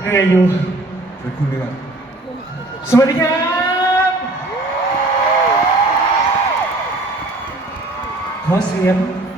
เหนื่อยอยู่เดี๋ยวคุณดีกว่าสวัสดีครับ ขอเสียง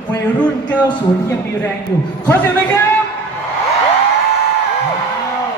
วัยรุ่น 90 ที่ยังมีแรงอยู่ ขอเสียงหน่อยครับว้าว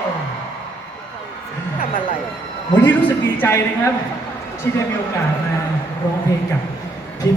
ทำอะไร วันนี้รู้สึกดีใจนะครับ ที่ได้มีโอกาสมาร้องเพลงกับ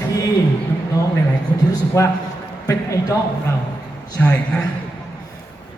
พี่ๆน้องๆหลายๆ คนที่รู้สึกว่าเป็นไอดอลของเรา ใช่ครันะบ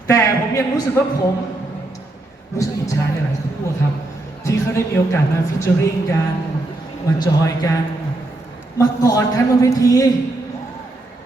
แต่ผมยังรู้สึกว่าผม รู้สึกอิจฉาในหลายคู่อะครับ ที่เขาได้มีโอกาสมาฟิชเจอริงกันมาจอยกัน มากอดกันบนเวที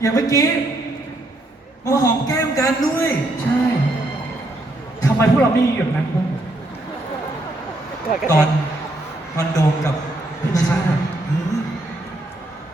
อย่างเมื่อกี้มาหอมแก้มกันด้วย ใช่ทำไมพวกเราไม่มีแบบนั้นบ้างตอนตอนโดมกับพี่ชาติเออ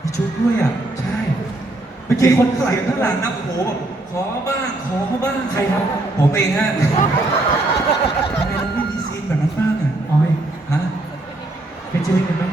มีชุดด้วยอะ ใช่เมื่อกี้คนข้างหลังข้างหลังนะโอ้โหแบบขอบ้างขอเขาบ้างใครครับ ผมเองฮะ เจอกันไหม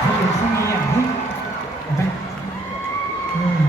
เขาเห็นเขามีอะเฮ้ยเห็นไหมอืม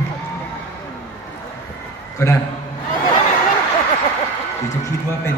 ก็ได้หรือจะคิดว่าเป็น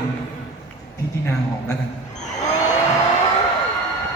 พี่ตินาหอมแล้วกัน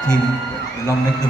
ทีมเดี๋ยวลองนึกดู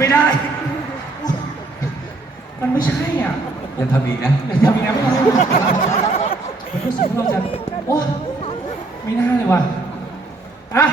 ไม่ได้ มันไม่ใช่อะอย่าทำอีกนะอย่าทำอย่างนั้นไม่ได้ผมรู้สึกว่าเราจะโอ้ไม่น่าเลยว่ะอะ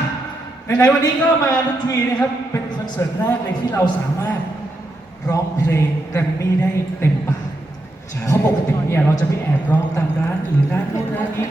ไหนๆวันนี้ก็มาทุกทีนะครับ เป็นคอนเสิร์ตแรกเลยที่เราสามารถร้องเพลงแกรมมี่ได้เต็มปากใช่เพราะปกติเนี่ยเราจะไม่แอบร้องตามร้านอื่นร้านโน้นร้านนี้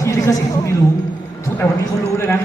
ที่ลิขสิทธิ์เขาไม่รู้ ทุกแต่วันนี้เขารู้เลยนะ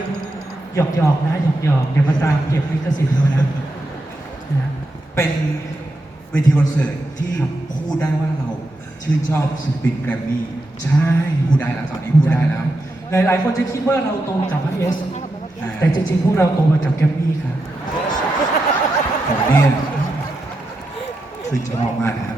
หยอกหยอกๆนะหยอกหยอกๆอย่ามาตามเก็บลิขสิทธิ์เขานะ นะเป็นเวทีคอนเสิร์ตที่ครับพูดได้ว่าเราชื่นชอบศิลปินแกรมมี่ใช่พูดได้แล้วตอนนี้พูดได้แล้ว หลาย ๆ คนจะคิดว่าเราโตมากับพเอสอ่าแต่จริง ๆ พวกเราโตมากับแกรมมี่ครับผมเนี่ยชื่นชอบมากนะครับ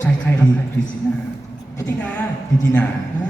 ใช่ใครครับพี่ใครคริสติน่าพิตินาพี่ตินาอ่า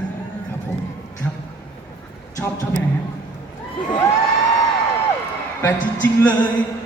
ครับผมครับ ชอบชอบยังไงฮะแต่จริง ๆ เลยพ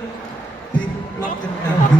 ล็อกกันนะดู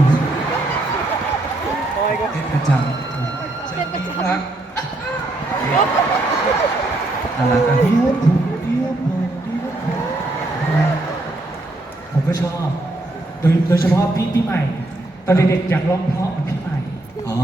โอ้ยก็นประจำจะมีรักอะไรกันเดียวผูเดียวผูเดียวผูผมก็ชอบ โดยโดยเฉพาะพี่พี่ใหม่ ตอนเด็กๆอยากร้องเพราะเหมือนพี่ใหม่อ๋อ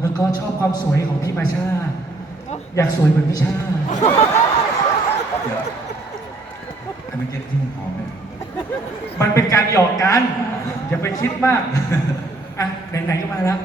แล้วก็ชอบความสวยของพี่มาชา อยากสวยเหมือนพี่ชาเดี๋ยวไอ้เมื่อกี้ที่มันหอมเนี่ย มันเป็นการหยอกกัน อย่าไปคิดมากอะไหนๆก็มาแล้ว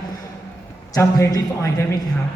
จำเพลงริฟออยได้ไหมครับ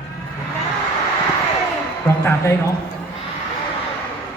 ร้องตามได้เนาะ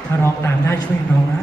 ถ้าร้องตามได้ช่วยร้องนะ